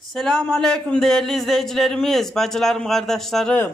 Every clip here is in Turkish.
Selamun Aleyküm değerli izleyicilerimiz, bacılarım, kardeşlerim.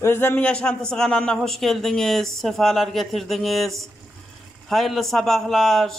Özlem'in Yaşantısı kanalına hoş geldiniz, sefalar getirdiniz. Hayırlı sabahlar,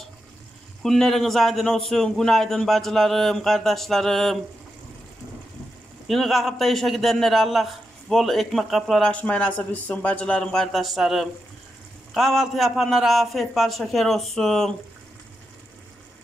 günleriniz aydın olsun, günaydın bacılarım, kardeşlerim. Yeni kalkıp da işe gidenlere Allah bol ekmek kapıları açmayı nasip etsin bacılarım, kardeşlerim. Kahvaltı yapanlara afiyet, bal şeker olsun.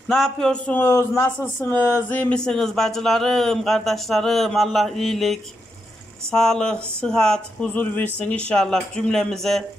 Ne yapıyorsunuz? Nasılsınız? İyi misiniz bacılarım, kardeşlerim? Allah iyilik, sağlık, sıhhat, huzur versin inşallah cümlemize.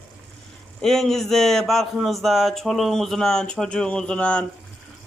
Evinizde, barkınızda, çoluğunuzla, çocuğunuzla.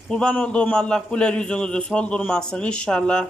Kurban olduğum Allah güler yüzünüzü soldurmasın inşallah.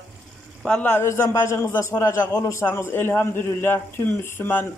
Vallahi Özlem bacınızda soracak olursanız elhamdülillah tüm Müslüman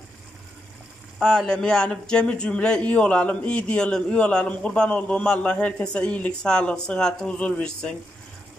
alem yani cemi cümle iyi olalım, iyi diyelim, iyi olalım. Kurban olduğum Allah herkese iyilik, sağlık, sıhhat, huzur versin.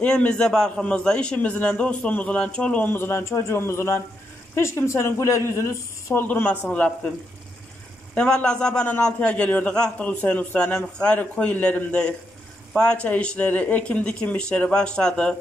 Evimizde, barkımızda, işimizle, dostluğumuzla, çoluğumuzla, çocuğumuzla hiç kimsenin güler yüzünü soldurmasın Rabbim. Ben vallahi zabanın altıya geliyordu. Kalktık Hüseyin Usta'nın gayrı koyillerimde bahçe işleri, ekim dikim işleri başladı.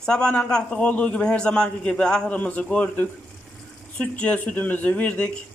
Sabahdan kalktık olduğu gibi her zamanki gibi ahırımızı gördük. Sütçüye sütümüzü verdik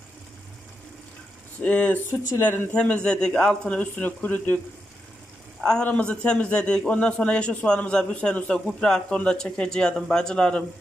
e, sütçilerini temizledik, altını üstünü kuruduk. Ahırımızı temizledik. Ondan sonra yeşil soğanımıza Hüseyin Usta gübre attı. Onu da çekeceğim bacılarım.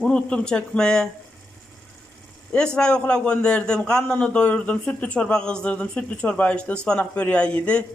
Unuttum çekmeye. Esra'yı okula gönderdim. Karnını doyurdum. Sütlü çorba kızdırdım. Sütlü çorba içti. ıspanak böreği yedi.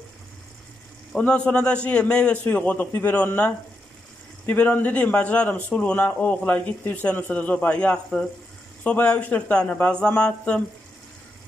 Ondan sonra da şey, meyve suyu koyduk biberonla. Biberon dediğim bacılarım suluğuna o okula gitti. Hüseyin Usta da sobayı yaktı. Sobaya 3-4 tane bazlama attım.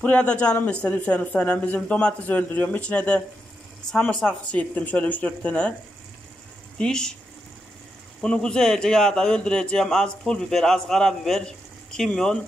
Buraya da canım istedi Hüseyin Usta'yla bizim domates öldürüyorum. İçine de samırsak şey ettim şöyle 3-4 tane. Diş. Bunu güzelce yağda öldüreceğim. Az pul biber, az karabiber, kimyon.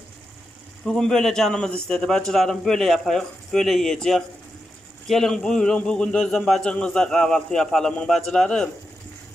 Bugün böyle canımız istedi. Bacılarım böyle yapayım. Böyle yiyecek. Gelin buyurun. Bugün de Özlem bacınızla kahvaltı yapalım bacılarım.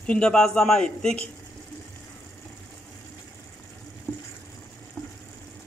Dün de bazlama ettik.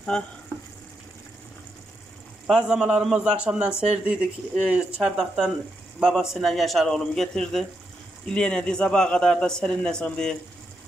Hah. Bazlamalarımızı akşamdan serdiydik. E, çardaktan babasıyla Yaşar oğlum getirdi. İliyene de sabaha kadar da serinlesin diye.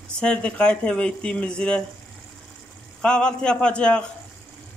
Serdik gayet eve ettiğimiz yere. Kahvaltı yapacak.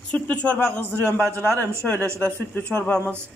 Sütlü çorba kızdırıyorum bacılarım. Şöyle şurada sütlü çorbamız.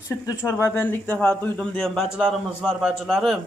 Sütlü çorba ben ilk defa duydum diyen bacılarımız var bacılarım.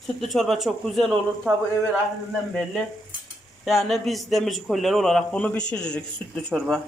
Sütlü çorba çok güzel olur. Tabi evvel ahirinden belli. Yani biz demirci kolleri olarak bunu pişiririk sütlü çorba.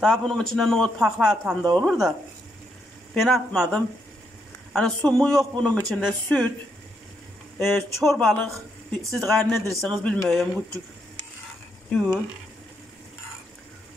Daha bunun içine nohut pakla atan da olur da. Ben atmadım. Hani su mu yok bunun içinde. Süt, e, çorbalık. Siz gayrı ne dersiniz bilmiyorum. Küçük düğün.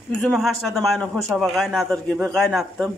Üzümü haşladım aynı hoş hava kaynadır gibi kaynattım.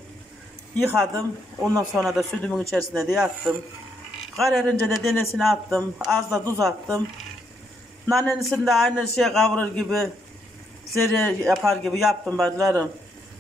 Yıkadım. Ondan sonra da sütümün içerisine de attım. Kararınca da denesine attım. Az da tuz attım. Nanenisini de aynı şey kavurur gibi zeri yapar gibi yaptım bacılarım.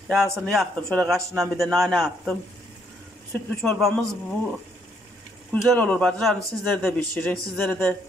Yağsını yaktım. Şöyle kaşığından bir de nane attım. Sütlü çorbamız bu. Güzel olur bacılarım. Sizleri de pişirin. Sizlere de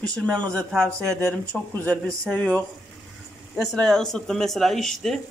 pişirmenizi tavsiye ederim. Çok güzel. Biz seviyoruz. Esra'ya ısıttım. Mesela içti.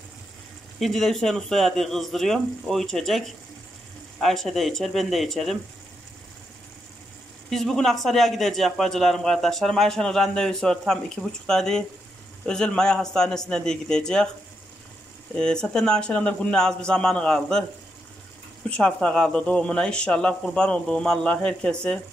Şimdi de Hüseyin Usta'ya diye kızdırıyorum. O içecek. Ayşe de içer. Ben de içerim. Biz bugün Aksaray'a gideceğiz bacılarım kardeşlerim. Ayşe'nin randevusu var tam iki buçukta diye. Özel Maya Hastanesi'ne diye gidecek. Ee, zaten Ayşe'nin de gününe az bir zamanı kaldı. 3 hafta kaldı doğumuna. İnşallah kurban olduğum Allah herkesi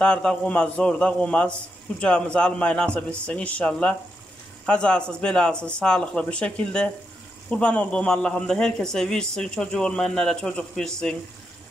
darda kumaz, zorda kumaz. Kucağımıza almayı nasip etsin inşallah. Kazasız, belasız, sağlıklı bir şekilde. Kurban olduğum Allah'ım da herkese versin. Çocuğu olmayanlara çocuk versin.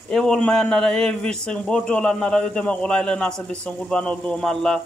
Ev olmayanlara ev versin. Borcu olanlara ödeme kolaylığı nasip etsin. Kurban olduğum Allah.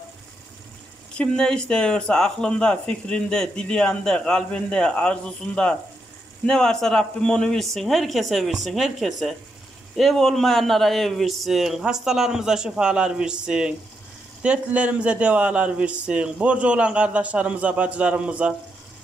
Kim ne istiyorsa aklında, fikrinde, dileyende, kalbinde, arzusunda ne varsa Rabbim onu versin. Herkese versin, herkese. Ev olmayanlara ev versin. Hastalarımıza şifalar versin. Dertlilerimize devalar versin. Borcu olan kardeşlerimize, bacılarımıza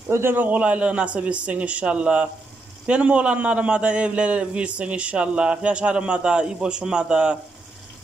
ödeme kolaylığı nasip etsin inşallah. Benim oğlanlarıma da evleri versin inşallah. Yaşarıma da, İboş'uma da.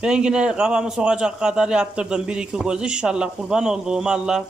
Ben yine kafamı sokacak kadar yaptırdım bir iki göz. İnşallah kurban olduğum Allah.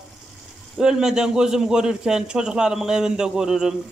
Ölmeden gözüm görürken çocuklarımın evinde görürüm.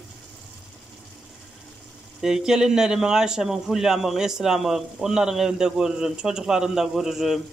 E, gelinlerimin, Ayşe'min, Fulya'mın, Esra'mın onların evinde görürüm. Çocuklarını da görürüm.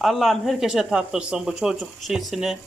Allah'ım herkese tattırsın bu çocuk şeysini.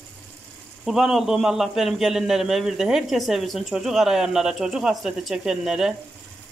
Kurban olduğum Allah benim gelinlerime evirde herkes sevirsin çocuk arayanlara, çocuk hasreti çekenlere.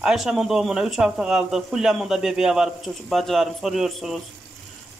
Ayşem'in doğumuna 3 hafta kaldı. Fulya'mın da bebeği var çocuk bacılarım soruyorsunuz.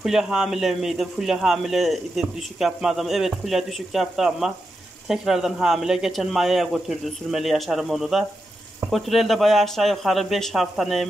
Fulya hamile miydi? Fulya hamileydi düşük yapmadım. Evet Fulya düşük yaptı ama tekrardan hamile. Geçen Maya'ya götürdü sürmeli yaşarım onu da. Götürel de bayağı aşağı yukarı 5 hafta ne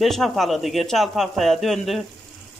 5 haftalıydı gerçi 6 haftaya döndü.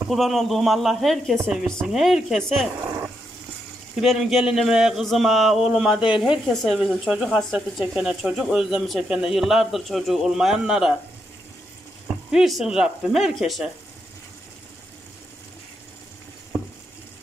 Kurban olduğum Allah herkese sevirsin. Herkese. Benim gelinime, kızıma, oğluma değil herkese sevirsin. Çocuk hasreti çekene, çocuk özlemi çekene, yıllardır çocuğu olmayanlara. Versin Rabbim herkese.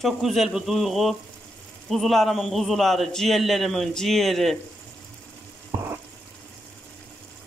Çok güzel bir duygu. Kuzularımın kuzuları, ciğerlerimin ciğeri.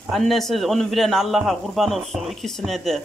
Annesi onu veren Allah'a kurban olsun ikisine de.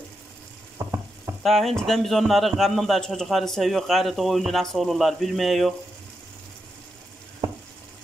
Daha önceden biz onları karnında çocukları seviyor. Gayrı oyunu nasıl olurlar bilmeye yok.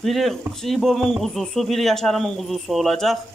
Biri İbo'mun kuzusu, biri Yaşar'ımın kuzusu olacak.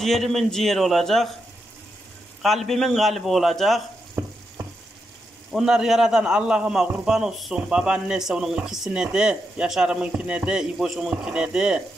Ciğerimin ciğeri olacak. Kalbimin kalbi olacak. Onlar yaradan Allah'ıma kurban olsun. Babaannesi onun ikisine de, Yaşar'ımınkine de, İbo'şumunkine de.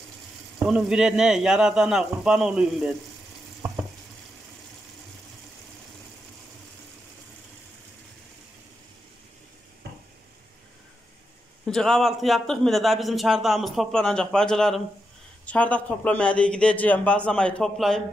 Onu virene, yaradana kurban olayım ben. Şimdi kahvaltı yaptık mı da daha bizim çardağımız toplanacak bacılarım. Çardak toplamaya diye gideceğim. Bazlamayı toplayayım.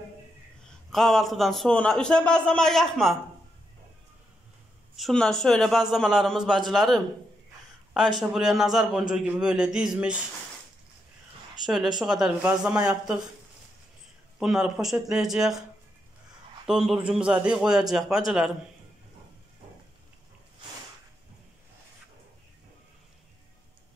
Kahvaltıdan sonra. Hüseyin bazlamayı yakma. Şunlar şöyle bazlamalarımız bacılarım. Ayşe buraya nazar boncuğu gibi böyle dizmiş. Şöyle şu kadar bir bazlama yaptık. Bunları poşetleyecek. Dondurucumuza diye koyacak bacılarım.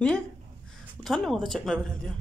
Niye? Utanmıyor mu da çekme böyle diyor.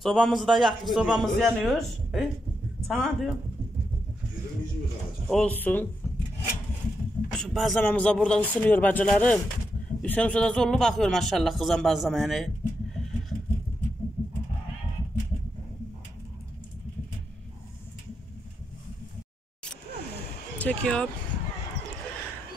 Sobamızı da yaktık. Sobamız yanıyor. E, sana diyorum. Olsun. Şu bazlamamız da burada ısınıyor bacılarım. Hüseyin Usta da zorlu bakıyor maşallah kızan bazlama yani. Çekiyorum.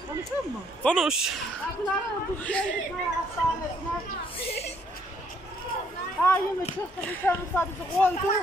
Konuşuyor mu? Konuş. Yeni çıktık, içerisi bizi koydu.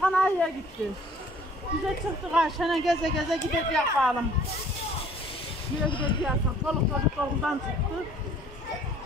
Sanayiye gitti. Bize çıktık Ayşe'ne geze geze gideceğiz bakalım. Nereye gideceğiz? Çoluk çocuk okuldan çıktı.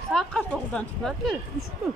Saat kaç okuldan çıktı? Hadi, üç mü?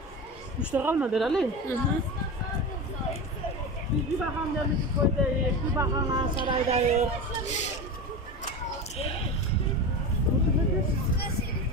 Üçte kalmadı herhalde. Hı hı. Biz bir bakalım Demirci koydayız, bir bakalım saraydayız.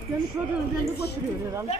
Kendi çocuğunu kendi götürüyor herhalde.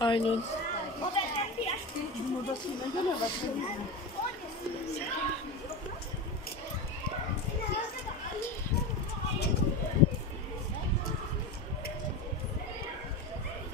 Aynen. Burada suyla geliyor şey.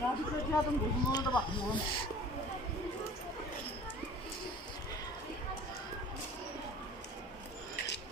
Ya bir kötü adım da bakmıyorum.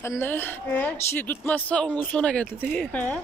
Anne Ee? şey tutmazsa 10 gün sonra geldi değil mi? He?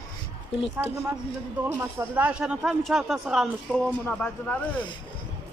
Unuttum. Sandım aslında doğum başladı. Daha Ayşe'nin tam 3 haftası kalmış doğumuna bacılarım.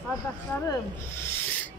Kardeşlerim.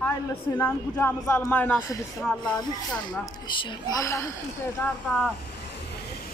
Hayırlısıyla kucağımıza almayı nasip etsin Allah'ım inşallah. İnşallah. Allah hiç kimseye darda,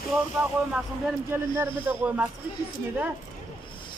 zorda koymasın. Benim gelinlerimi de koymasın. İkisini de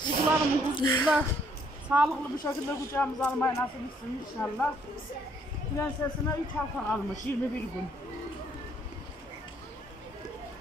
kuzularımın kuzuyla sağlıklı bir şekilde kucağımıza almayı nasip etsin inşallah. Prensesine 3 hafta kalmış, 21 gün.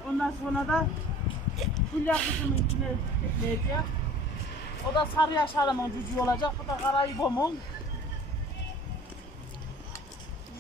Ondan sonra da Hülya kızımın içine ekleyecek. O da sarı yaşarımın cücüğü olacak. Bu da kara İbo'mun.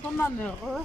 O?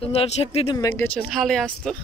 Bunları çektiydim ben geçen halı yastık.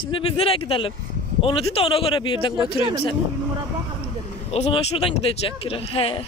Şimdi biz nereye gidelim? Onu dedi de ona göre bir yerden götüreyim seni. Dedim. O zaman şuradan gidecek geri. He.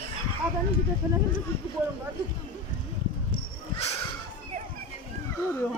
Duruyor.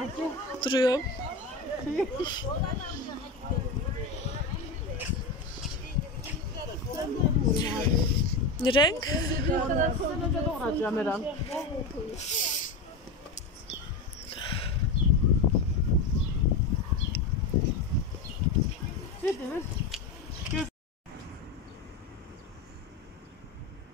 Duruyor. Renk?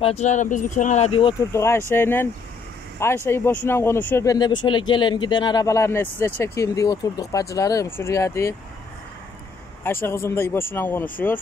Bacılarım biz bir kenara diye oturduk Ayşe'yle. Ayşe'yi boşuna konuşuyor. Ben de bir şöyle gelen giden arabalarını size çekeyim diye oturduk bacılarım şuraya diye. Ayşe kızım da boşuna konuşuyor.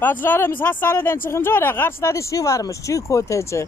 Bacılarım biz hastaneden çıkınca oraya karşıda bir şey varmış. Çiğ köfteci.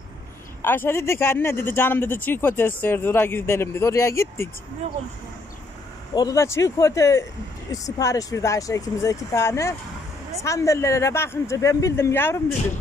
Ayşe dedi ki anne dedi canım dedi çiğ köfte istiyordu. Oraya gidelim dedi. Oraya gittik. Ne konuşuyor? Orada da çiğ köfte sipariş verdi Ayşe ikimize iki tane. Sandalyelere bakınca ben bildim yavrum dedim.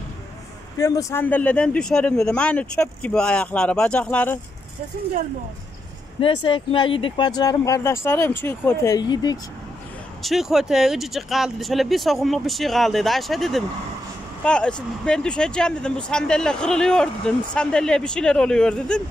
Ben bu sandalyeden düşerim dedim. Aynı çöp gibi ayakları, bacakları. Sesin gelmiyor. Neyse ekmeği yedik bacılarım, kardeşlerim. Çiğ köfte yedik. Çiğ köfte ıcıcık kaldı. Şöyle bir sokumluk bir şey kaldıydı. Ayşe dedim. "Ba- Ben düşeceğim dedim. Bu sandalye kırılıyor dedim. Sandalyeye bir şeyler oluyor dedim.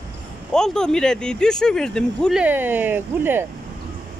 Olduğum yere değil. Düşüverdim. Güle güle.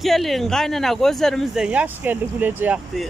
Gelin kaynana gözlerimizden yaş geldi güleceği diye.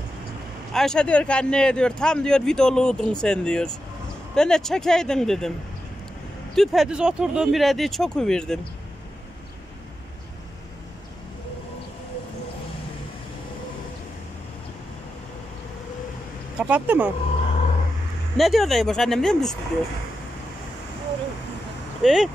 Ayşe diyor ki anne diyor tam diyor videoluydun sen diyor. Ben de çekeydim dedim. Düpedüz oturduğum yere diye çok üvirdim. Kapattı mı? Ne diyor dayı boş annem diye mi düştü diyor. E?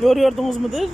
Yoruyordunuz mudur?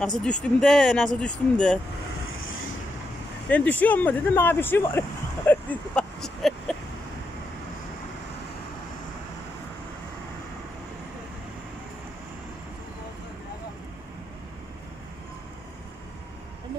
Nasıl düştüm de, nasıl düştüm de. Ben düşüyor mu dedim, abi bir şey var.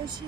Şey...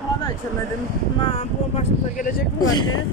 Kola da içemedim. Ma, bu başımıza gelecek mi anne?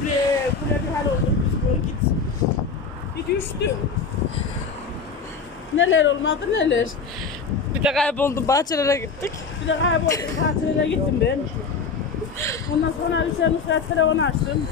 Buraya, buraya bir hal oldu. Biz böyle git. Bir düştüm. Neler olmadı neler. Bir de kayboldum bahçelere gittik. Bir de kayboldum. Tatile gittim ben. Ondan sonra Hüseyin Usta telefon açtım.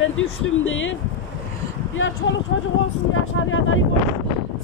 Ben düştüm diye. Ya çoluk çocuk olsun yaşar ya dayı olsun.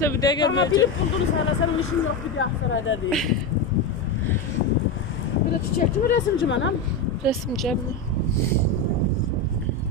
Bir de Ama bilip buldunuz hala senin işin yok bir de Aksaray'da diye. Bir de çiçekçi mi resimci mi anam? Resimci mi?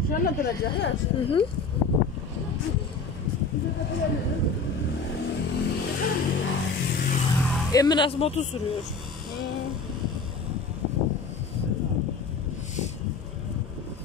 Şu an duracak ya. Hı hı. Emmi nasıl motor sürüyor?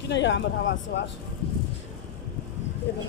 Yine yağmur havası var. Oluyor?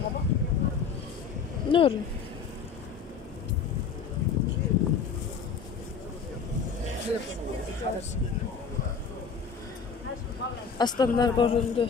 Aslanlar görüldü.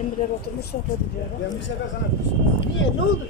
Emreler oturmuş sohbet ediyorlar. Niye? Ne oldu?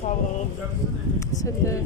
Sağ olun. Sen de...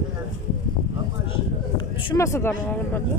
Şu masadan alalım bence.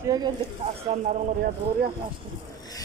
Şuraya geldik aslanların oraya doğru yaklaştık.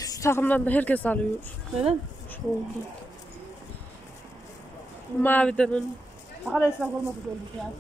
Şu takımdan da herkes alıyor. Neden? Şu oldu. Maviden Sakal esnaf olmadı geldik ya.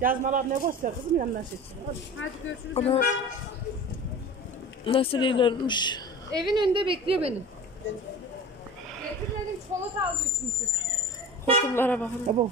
Yazmalar ne göster kızım yanına şey. Hadi görüşürüz. Ama nasıl ilerlemiş? Evin önünde bekliyor beni. Getirmedim çikolata alıyor çünkü. Hortumlara bakın. Abo.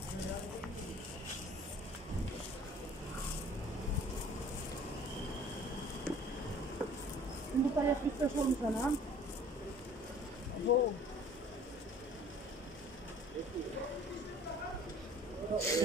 Yumurta 75 olmuş anam. Abo.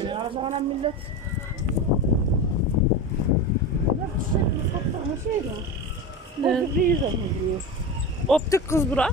Ne yapacağım millet? Ne çiçek mi sattık mı şey mi? Ne? Ne? Optik kız bura.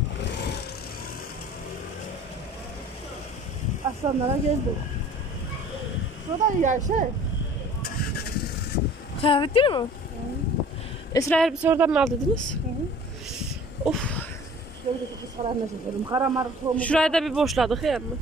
Aslanlara geldik. Şurada ya şey. Kıyafet değil mi? Esra elbise oradan mı aldınız? Bir sarayına çekelim. Karamarı tohumu, Şurayı da bir boşladık ya mı?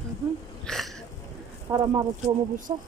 karamarı tohumu bulsak.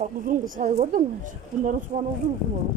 Bak uzun kısayı gördün mü? Bunların soğanı uzun uzun olur.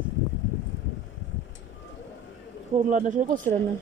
Tohumlarını şöyle göstereyim ben.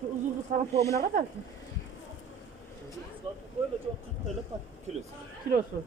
Şu uzun kısanın tohumu ne kadar ki? Böyle çok 40 TL pat kilosu. Kilosu.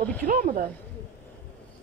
O bir kilo mu da?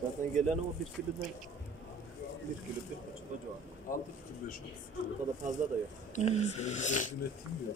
Zaten gelen o 1 kilodan 1 kilo 1 buçuk o civar. 6 kilo 500. O kadar fazla da yok. Senin gibi yönetim yok.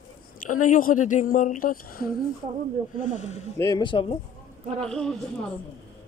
Ana yok ödediğin maruldan. Hı hı. Da yok bulamadım. Neymiş abla? Kara kıvırcık marul.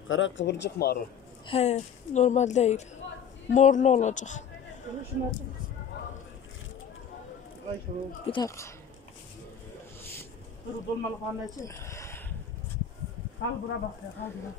Kara kıvırcık marul. He normal değil. Morlu olacak. Bir dakika. Dur dolmalık anneciğim. Kal bura bak ya kal bura.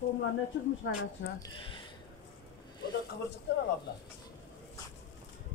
Tohumlar ne çıkmış kaynatça. O da kıvırcık değil mi abla?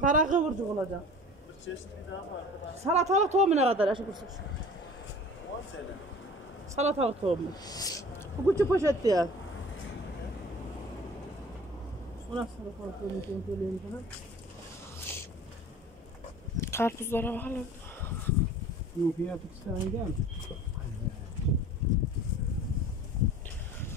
Kara kıvırcık olacak. Bir çeşit bir daha var. Salatalık tohumu ne kadar aşık olsun? 10 TL. Salatalık tohumu. Bu küçük poşet ya. Bu nasıl salatalık tohumu diye söyleyeyim sana. Karpuzlara bakalım. Yok ya tut sen gel.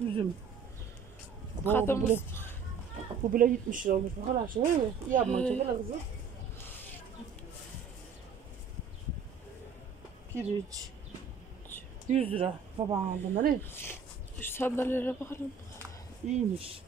Üzüm. Bu, bu, bile, bu bile 70 lira olmuş. Bakın aşağı değil mi? İyi yapma çekil kızım. Pirinç. 100 lira. Babam bunları. Şu sandalyelere bakalım. İyiymiş.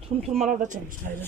Tunturmalar da çıkmış gayrı.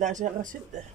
Şey şimdi.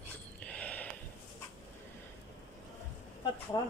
Hadi para.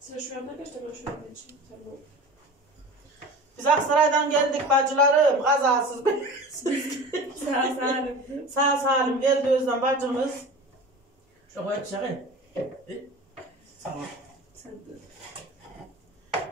Sen şu anda kaç tane şu anda için? Biz Aksaray'dan geldik bacılarım. Kazasız Sağ salim. Sağ salim geldi Özlem bacımız. Şu koy çağı. Tamam. De.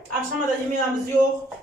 Akşama da yemeğimiz yok.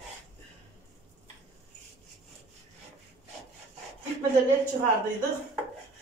Gitmeden et çıkardıydık.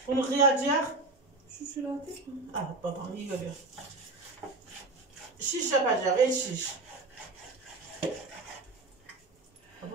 Bunu kıyacak. Şu şuraya atayım mı? Evet babam iyi görüyor. Şiş yapacak, et şiş. Baba.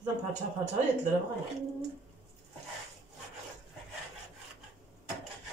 Bizden parça parça etlere bak.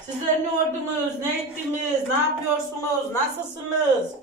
Sizler ne ordunuz, ne ettiniz, ne yapıyorsunuz, nasılsınız?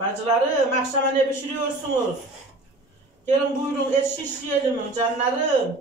Bacılarım, akşama ne pişiriyorsunuz? Gelin buyurun et şiş yiyelim canlarım.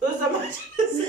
Özlem bacınız.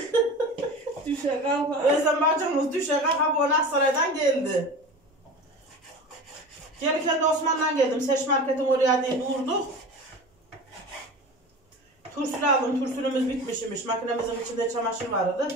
Düşe kalma. Özlem bacımız düşe kalka bu Aksaray'dan geldi. Gelirken de Osman'dan geldim. Seç marketin oraya diye durduk. Turşulu aldım. Turşulumuz bitmişmiş. Makinemizin içinde çamaşır vardı.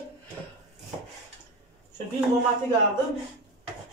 Şöyle bir domates aldım.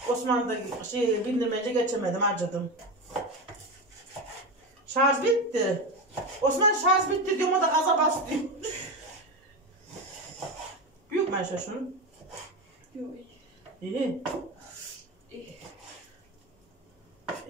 Osman'da şey bindirmece geçemedim. Acıdım. Şarj bitti. Osman şarj bitti diyorum o da gaza bas diyor. Büyük mü Ayşe şunun? Yok. İyi.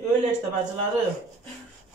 Öyle işte bacıları.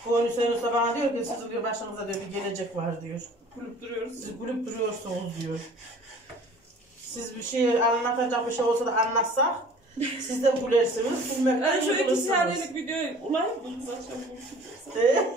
Bu Hüseyin Usta bana diyor ki sizin diyor başınıza diyor bir gelecek var diyor. Kulüp duruyoruz. Siz gülüp duruyorsunuz diyor. Siz bir şey anlatacak bir şey olsa da anlatsak siz de gülersiniz. Gülmekten Ben şu iki saniyelik videoyu? Biz akşam konuşuruz. Ee?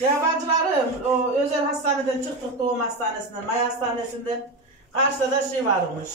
ya bacılarım o özel hastaneden çıktık doğum hastanesinden, May hastanesinden. Karşıda da şey varmış.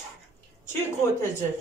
Çiğ köfteci.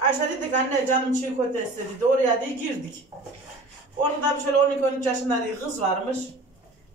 Ayşe dedik anne canım çiğ istedi dedi. Oraya diye girdik. Orada da bir şöyle 12-13 yaşında bir kız varmış.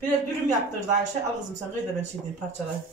Bir dürüm yaptırdı Ayşe. Al kızım sen kıy da ben şey diyeyim parçalayayım.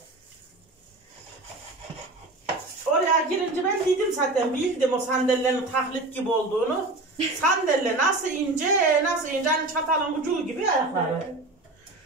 Oraya girince ben dedim zaten bildim o sandalyenin taklit gibi olduğunu. Sandalye nasıl ince, nasıl ince hani çatalın ucu gibi ayakları.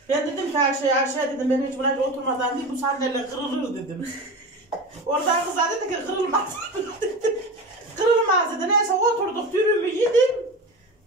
Ben dedim ki Ayşe'ye, Ayşe dedim ben hiç buna oturmadan değil bu sandalye kırılır dedim. Oradan kıza dedi ki kırılmaz. Kırılmaz dedi. Neyse oturduk dürümü yedim.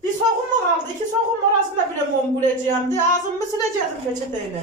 Bir sokum mu kaldı? İki sokum arasında bile mum bulacağım diye ağzımı sileceğim peçeteyle.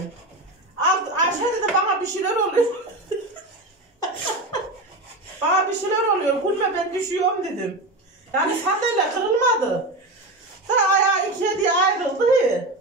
Ayşe dedi bana bir şeyler oluyor. bana bir şeyler oluyor. Gülme ben düşüyorum dedim. Yani sandalye kırılmadı. Ta ayağı ikiye diye ayrıldı.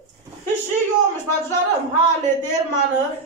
Hiç şey yokmuş bacılarım. Hali, dermanı.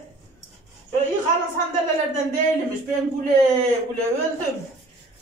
Şöyle yıkanın sandalyelerden değilmiş. Ben güle güle öldüm.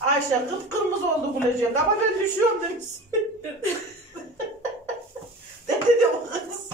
Ayşe kıpkırmızı oldu güleceğim. Ama ben düşüyorum demiş. dedi o kız?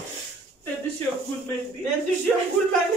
Ben düşüyorum gülmeyin diye. Ben düşüyorum gülmem.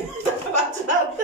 Bacılar.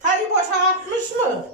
Tayı boşa atmış mı?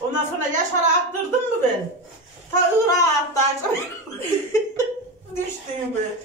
Ondan sonra Yaşar'a attırdım mı ben? Ta Irak'a attı. Düştüğümü.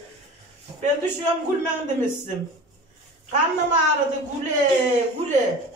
Ben düşüyorum gülmem demiştim. Karnım ağrıdı güle güle.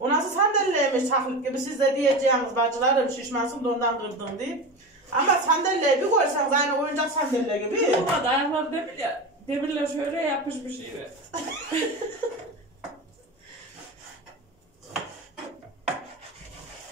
O nasıl sandalyeymiş çaklık gibi siz de diyeceğiniz bacılarım şişmansın da ondan kırdın diye. Ama sandalyeyi bir koysanız aynı oyuncak sandalye gibi. Ama ayaklar demir ya. Demirler şöyle yapışmış gibi.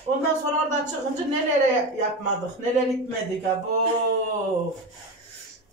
Ondan sonra oradan çıkınca nelere yapmadık, neler itmedik abo.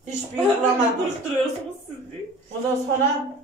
Hiçbir. Durup duruyorsunuz siz diye. Ondan sonra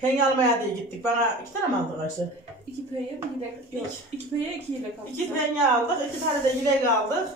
penye almaya diye gittik. Bana iki tane mi aldık Ayşe? İki peye bir yelek. Yok. İki peye iki yelek aldım. İki penye aldık, iki tane de yilek aldık.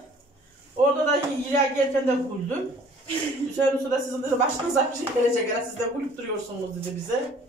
Orada da yilek gelirken de güldüm. Hüseyin Usta da sizin de başınıza bir şey gelecek. herhalde Siz de gülüp duruyorsunuz dedi bize.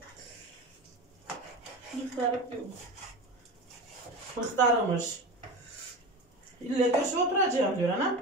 Miktarı diyorum. Mıhtarımış. İlle diyor şu oturacağım diyor ana.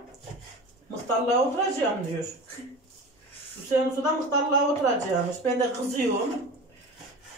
Mıhtarlığa oturacağım diyor. Hüseyin Usta da mıhtarlığa oturacağımış. Ben de kızıyorum.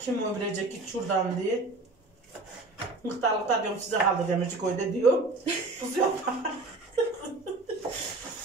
Kim öldürecek git şuradan diye. Mıhtarlıkta diyorum size kaldı demirci koyda diyor. Kızıyor bana.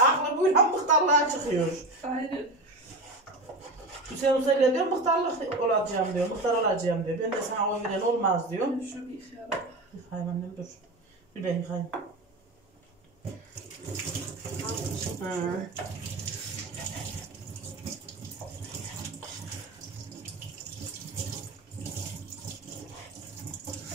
Aklı buyla mıhtarlığa çıkıyor. Aynen. Hüseyin Usta ile diyor mıhtarlık olacağım diyor. Muhtar olacağım diyor. Ben de sana oy veren olmaz diyor. Şu bir işe Yıkayım annem dur. Bir ben yıkayım. Ha.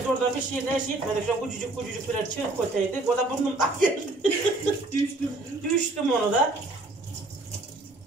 Biz orada bir şey ne şey etmedik. Şöyle küçücük küçücük birer çığ köteydik. O da burnumdan geldi. Düştüm. Düştüm onu da.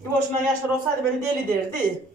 Bir boşuna yaşar olsaydı beni deli derdi.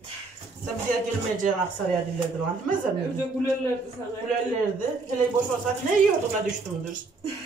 Sen bize gelmeyeceğin Aksaray'a dillerdi lan. Demez mi? Evde gülerlerdi sana. Gülerlerdi. Hele boş olsaydı ne yiyordun da düştümdür.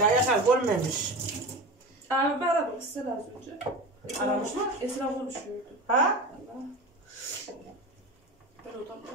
Ya Yaşar görmemiş. Abi ben aradım size az önce. Aramış mı? Esra konuşuyordu. Ha? Allah. Ben odamda.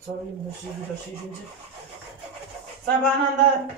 Sorayım da şey bir şey deyince. Sabahından da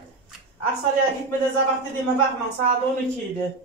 Aksaray'a gitmeden sabah dediğime bakma saat 12 idi.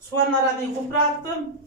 Soğanlara diye kupra attım.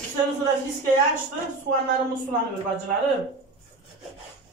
Üstüne sonra fiskeyi açtı. Soğanlarımız sulanıyor bacılarım.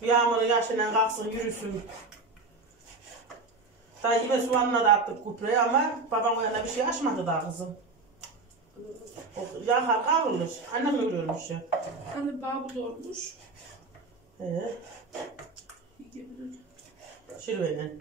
Yağmuru yaşıyla kalksın yürüsün. Daha yine soğanla da attık kuprayı ama babam o yana bir şey açmadı daha kızım. O yakar kavrulur. Annem ölüyormuş ya. Hani babı olmuş. Ee, Yiyebilir. şirveyle.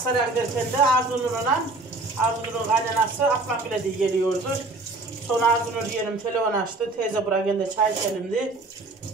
Aksaray'a giderken de Arzunur'la Arzunur'un kaynanası Afgan bile diye geliyordu. Sonra Arzunur yerim telefon açtı. Teyze buraya geldi çay içelimdi.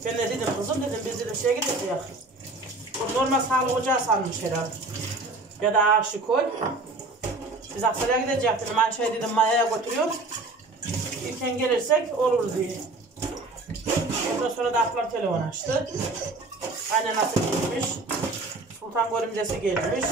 Ben de dedim kızım dedim biz dedim şeye gideceğiz. O normal sağlık ocağı sanmış herhalde. Ya da aşı koy. Biz Aksaray'a gideceğiz dedim. Ayşe'ye dedim Maya'ya götürüyorum. İlken gelirsek olur diye. Ondan sonra da Afgan telefon açtı. Kaynanası gelmiş. Sultan görümcesi gelmiş.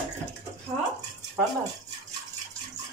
Ha? Valla.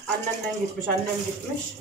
Annemden gitmiş, annem gitmiş.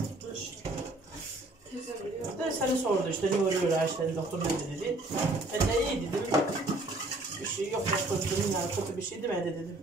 Teyze biliyor. De seni sordu işte ne oluyor Ayşe doktor ne dedi dedi. Ben de iyi dedim. Bir şey yok doktor dedim yani kötü bir şey demedi dedim.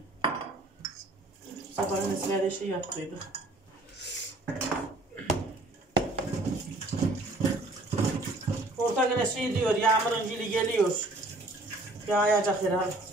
Sabah annesiyle şey yaptıydık. Orta güne şey diyor yağmurun gili geliyor. Yağacak herhalde.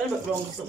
Beni bekliyorum kızım.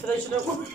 Sıra içine koy.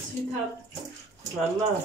Sweetheart. Valla.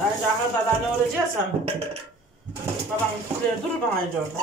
Ben daha da da ne olacaksam. Babam buraya durur bana önce orada.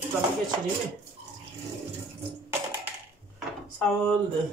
Tutama geçireyim mi? Sağ oldu.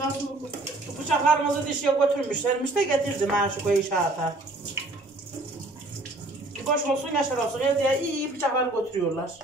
Bu Bıçaklarımızı dişiye götürmüşlermiş de getirdim ha şu koyu inşaata. Bir boş olsun yaşar olsun evde iyi iyi bıçaklar götürüyorlar.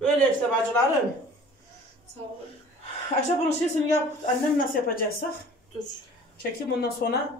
Öyle işte bacılarım. Sağ ol. Ayşe bunun şeysini yap. Annem nasıl yapacaksak. Dur. Çekeyim ondan sonra.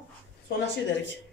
Sonra şey derik.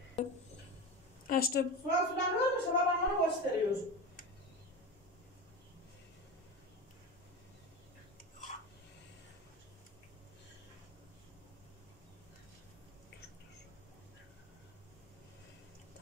Açtım. Sular sular varmış babam onu gösteriyor.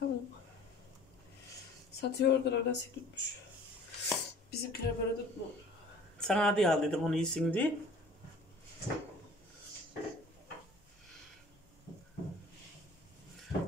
Tamam. Satıyordur anası tutmuş. Bizimkiler böyle tutmuyor. Sana diye aldıydım onu iyisin diye.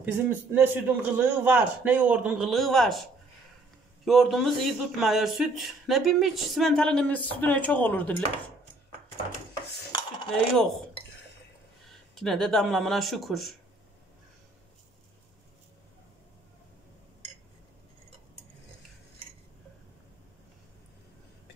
Bizim ne sütün kılığı var, ne yoğurdun kılığı var. Yoğurdumuz iyi tutmuyor süt. Ne bileyim hiç simentalinin sütüne çok olur diller. Süt ne yok. Yine de damlamına şükür.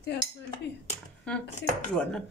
Bir de atmayı bir. Hı. Atayım. Yuvarlan.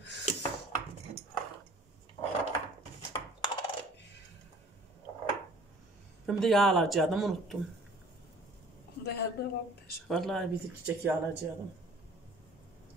Ben bir de yağ alacaktım unuttum. Bunda yanına var beş. Vallahi bir de çiçek yağ alacaktım.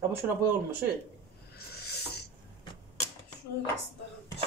Ama şuna boy olmuş. He. Şunun arasında kalmış.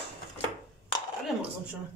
Öyle mi kızım şunu?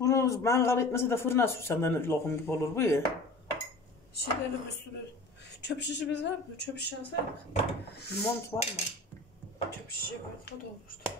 Bunu mangal etmese de fırına sürsen de lokum gibi olur bu ya. Şeylerin üstüne. Çöp şişimiz var mı? Çöp şişe alsaydık. Mont var mı? Çöp şişe var. O da olmuştu.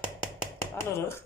Alırız.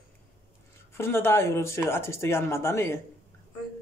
Fırında daha iyi olur şey, ateşte yanmadan iyi. Aynen.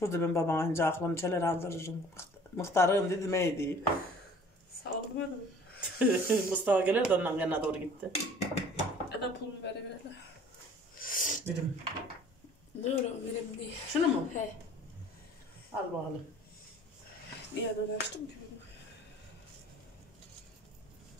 Dur da ben babana önce aklını çeler aldırırım. Mıhtarım dedim iyi değil. Sağ ol. Mustafa gelir de ondan yanına doğru gitti. Ana pul biberi verirler. Ne öyle vereyim diye. Şunu mu? He. Al bakalım. Niye böyle açtım ki?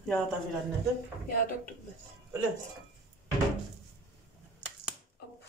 Yağ da filan nedir? Ya döktüm ben. Öyle. Hop.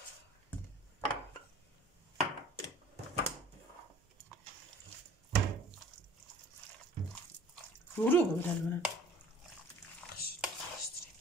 Vuruyor mu biraz bana? Karıştırayım.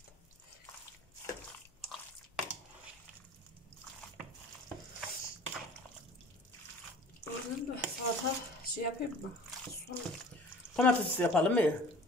Oradan da salata Soğan. Domatessiz yapalım mı?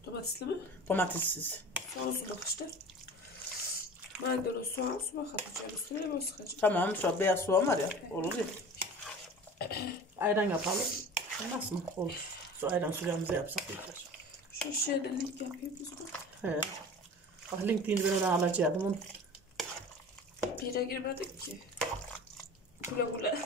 Domatesli mi? Domatessiz. Soğan sumak işte. Maydanoz, soğan, sumak atacağım. Üstüne limon sıkacağım. Tamam şu beyaz soğan var ya. Olur ya. Ayran yapalım. Nasıl mı? Olur. Şu ayran suyamızı yapsak yeter. Şu şeyde link yapayım o zaman. He. Ah link deyince ben onu alacaktım. Onu. Bir yere girmedik ki. Kule kule.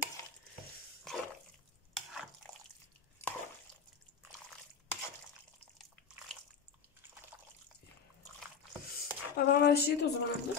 Bana şeydi o zaman anne.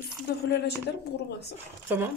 Üstünde fulele şeylerim kurumasın. Tamam.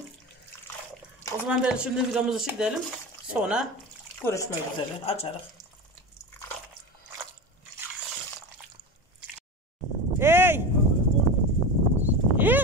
O zaman ben şimdi videomuzu şey diyelim. Sonra görüşmek üzere. Açarız. Hey! İyi.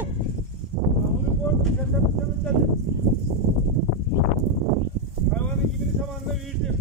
Hayvanın gibini zamanında verdim.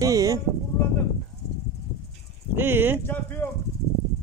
İyi. İyi. Çakıyorum.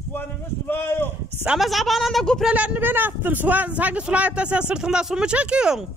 Soğanını sulayıyor. Ama zamanında gübrelerini ben attım. Soğan, sanki sulayıp da sen sırtında su mu çekiyorsun?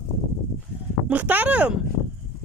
Mıhtarım.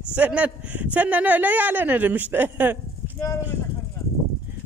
Senden, senden öyle yalenirim işte.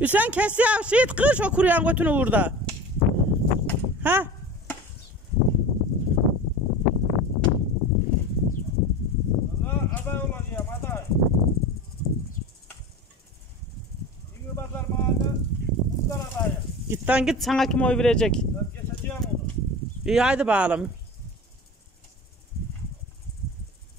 Hüseyin kes ya. Şehit kış o kuruyan götünü burada. Ha? Lan git sana kim oy verecek? Ben geçeceğim onu. İyi haydi bakalım.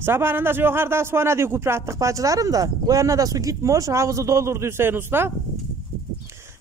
Sabahında yukarıda soğana diye gübre attık bacılarım da. O yana da su gitmiş. Havuzu doldurdu Hüseyin Usta.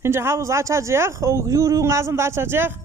Şimdi havuzu açacak. O yürüyün ağzında açacak.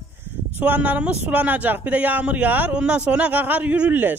Soğanlarımız sulanacak. Bir de yağmur yağar. Ondan sonra kalkar yürürler.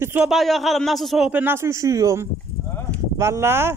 Bir soba yakarım. Nasıl soğuk ben nasıl üşüyorum. Vallahi.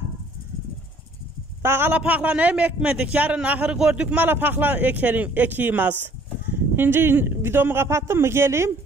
Daha alapakla ne ekmedik? Yarın ahırı gördük mü alapakla ekelim, ekeyim az. Şimdi videomu kapattım mı geleyim.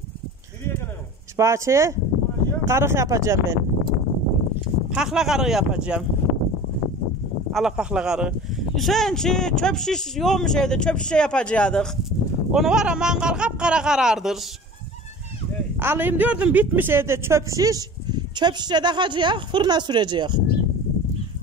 Şu bahçeye karık yapacağım ben. Pakla karığı yapacağım. Alapakla karığı. Hüseyin şey, çöp şiş yokmuş evde çöp şişe yapacaktık. Onu var ya mangal kapkara karardır. Alayım diyordum bitmiş evde çöp şiş. Çöp şişe takacak fırına sürecek.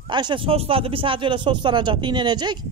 Ayşe sosladı bir saat öyle soslanacak dinlenecek.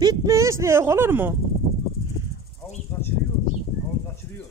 Bitmiş niye olur mu? Havuz kaçırıyor. Havuz kaçırıyor.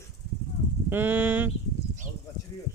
Hmm, Havuz kaçırıyor.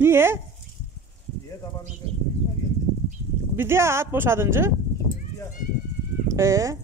niye? Diye tabanını götürüyor. geldi. Bir diye at boşadınca. Şimdi bir atacak. Ee,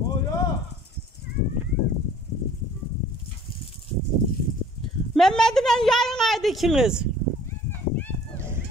O ya. Mehmet'le yayın aydı ikiniz.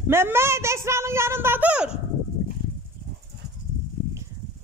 Mehmet Esra'nın yanında dur.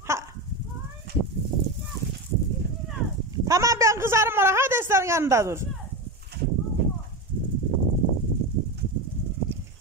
Ha. Tamam ben kızarım ona. Hadi Esra'nın yanında dur.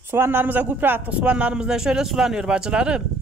Soğanlarımıza gübre attık. Soğanlarımız da şöyle sulanıyor bacılarım.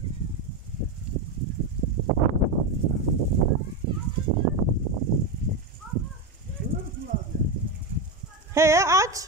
He aç.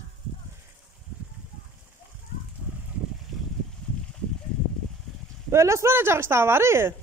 Böyle sulanacak işte var ya.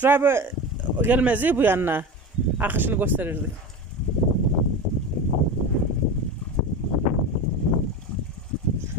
Şuraya böyle gelmez ya bu yanına. Akışını gösterirdik.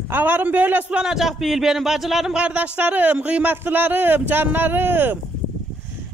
Avarım böyle sulanacak bir yıl benim bacılarım, kardeşlerim, kıymetlilerim, canlarım.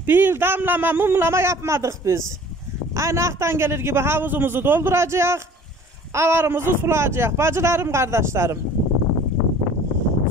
Bir yıl damlama, mumlama yapmadık biz. Aynı aktan gelir gibi havuzumuzu dolduracak. Avarımızı sulayacak. Bacılarım, kardeşlerim.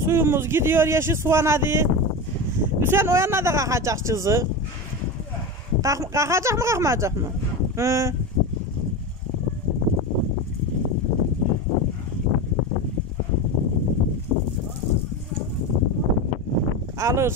Suyumuz gidiyor yeşil soğan hadi. Hüseyin o yanına da kalkacak. Kalk, kalkacak mı kalkmayacak mı? Hı. Alır.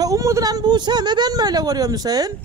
Şu Umud'la Buse mi? Ben mi öyle görüyorum Hüseyin?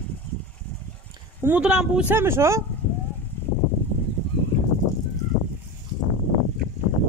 Umud'la Buse mi şu?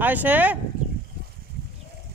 Ayşe.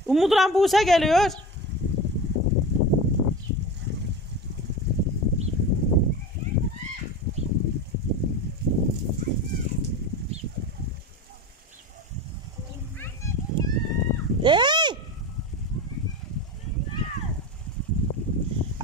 Umud'la Buse geliyor.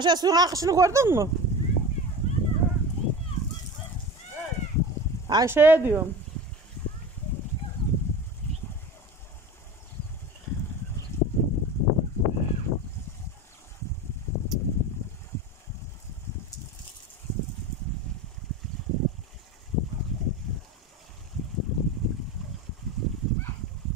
Aşağı suyun akışını gördün mü? Ayşe'ye diyorum.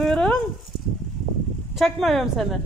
Buyurun. Çekmiyorum seni.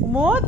Umut.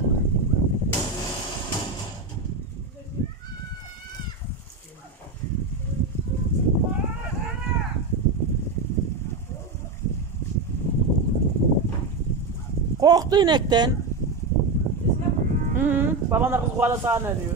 Korktu inekten. Hı -hı. Babana kız koala sana ne diyor?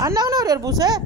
Annem ne arıyor Buse?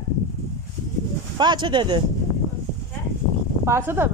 Bahçe dedi. Bahçede mi?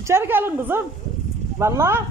İçeri gelin kızım. Vallahi.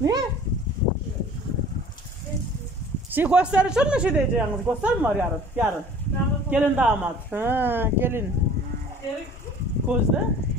Niye? Şey gösterişin mi şey diyeceğiniz? Göster mi var yarın? Yarın. Gelin damat. Ha, gelin. Gözde.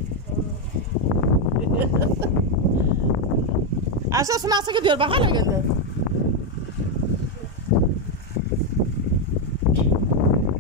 Aşağısı nasıl gidiyor? Bak hala geldi.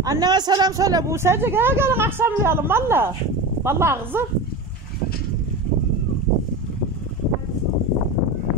Anneme selam söyle. Bu sence gel gelin akşamlayalım valla. Vallahi kızım.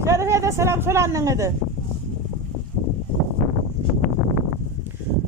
Şerife de selam söyle annene de.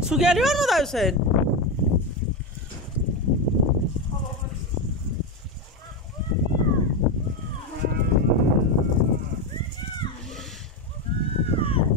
Su geliyor mu da Hüseyin?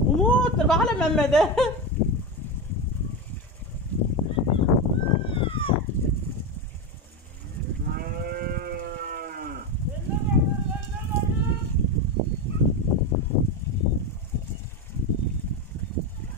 Umut dur bakalım Mehmet'e.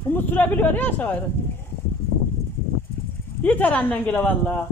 Umut sürebiliyor ya şairı. Yeter annen gele valla.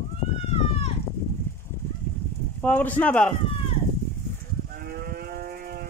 Favorusuna bak.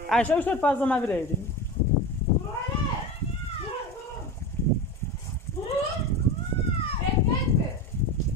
Ayşe üç dört fazlama bireydi.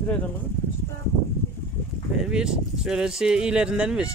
Bireydi mi? Ver, ver. Şöyle şey iyilerinden ver.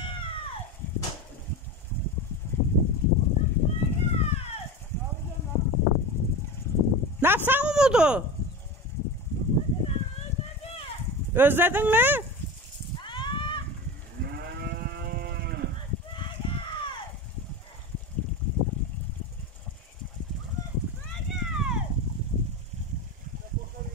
Ne yapsan Umut'u? Özledin mi?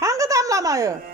Hangi damlamayı?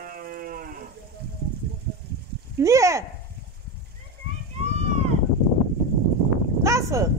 Niye? Nasıl?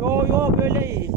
Yo yo böyle iyi.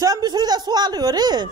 Hüseyin bir sürü de su alıyor. He?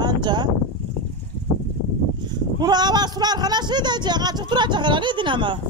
Anca. Bunu hava sular kana şey diyecek. Açık duracak herhalde edin ama.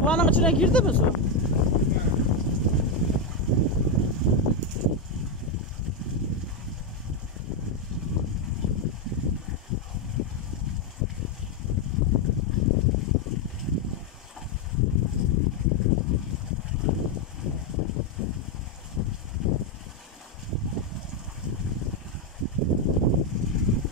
Sulanın içine girdi mi su?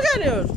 Mu geliyor?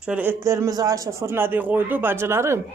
Şöyle etlerimizi Ayşe fırına diye koydu bacılarım.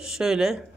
Şöyle.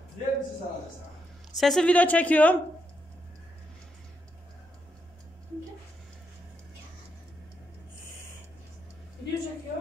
Sesi video çekiyorum. Video çekiyor.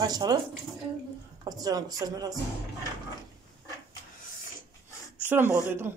Aşağı. Gösterme lazım. Şuraya mı koyduydum?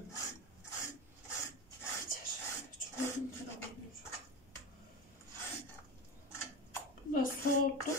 Bu da soğuttu.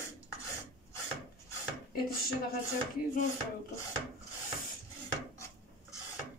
Et işe takacak ki zor soğudu.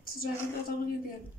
Sıcaklık adamın yedi gelmiş.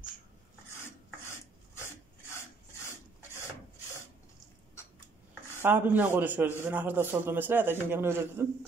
Abimle konuşuyoruz. Ben ahırda sordu mesela da yengen öyle dedim.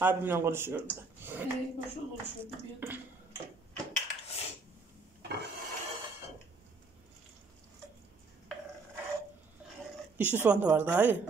Abimle konuşuyordu. Boşuna konuşuyordum bir yandan. Dişi soğan da var daha iyi.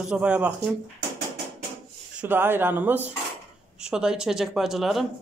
De sobaya bakayım. Şu da ayranımız. Şu da içecek bacılarım.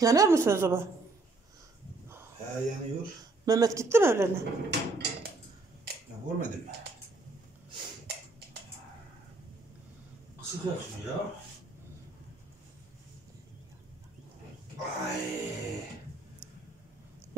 Yanıyor mu sen soba? He yanıyor. Mehmet gitti mi evlerine? Ya görmedin mi? Kısık yakıyor ya.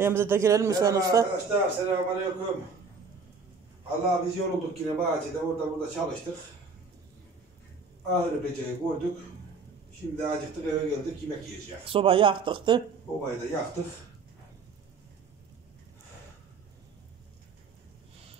Evimize de girelim mi Merhaba usta? arkadaşlar, selamünaleyküm. Allah biz yorulduk yine bahçede, orada burada çalıştık. Ağrı beceyi gördük. Şimdi acıktık eve geldik, yemek yiyeceğiz. Sobayı yaktıktı. Babayı da yaktık.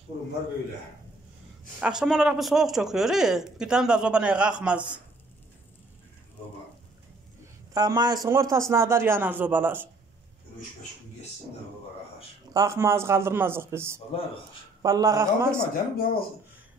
Durumlar böyle. Akşam olarak bir soğuk çöküyor. Bir tane de sobanaya kalkmaz. Baba, Ta Mayıs'ın ortasına kadar yanar sobalar. böyle üç beş gün geçsin de kalkar. Kalkmaz kaldırmazdık biz. Vallahi kalkar. Vallahi kalkmaz. Kaldırma canım, ya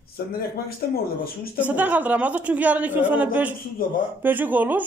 senden ekmek istemiyor orada, bak, su istemiyor. Zaten kaldıramazdık çünkü yarın iki gün sonra orada böc- susuz da bak, böcek olur.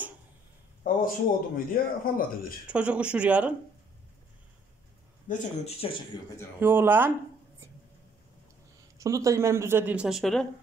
hava soğudu mu diye falladılar. Çocuk üşür yarın. Ne çekiyor? Çiçek çekiyor Pecan abi. Yok lan. Şunu da yemeğimi düzelteyim sen şöyle.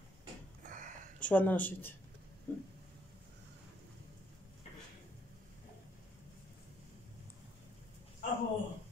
Şu andan ışıt. Abo.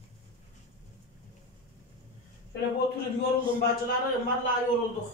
Şöyle bir oturayım yoruldum bacılarım. Vallahi yorulduk.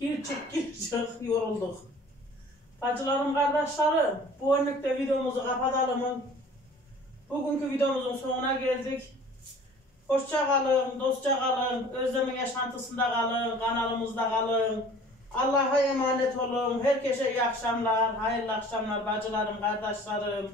Gir çık gir çık yorulduk. Bacılarım kardeşlerim. Bu önlükte videomuzu kapatalım. Bugünkü videomuzun sonuna geldik. Hoşça kalın, dostça kalın, özlemin yaşantısında kalın, kanalımızda kalın. Allah'a emanet olun. Herkese iyi akşamlar, hayırlı akşamlar bacılarım, kardeşlerim.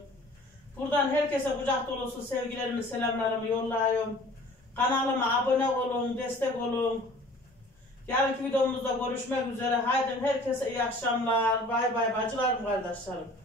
Buradan herkese kucak dolusu sevgilerimi, selamlarımı yollayıyorum. Kanalıma abone olun, destek olun. Yarınki videomuzda görüşmek üzere. Haydi herkese iyi akşamlar. Bay bay bacılarım, kardeşlerim.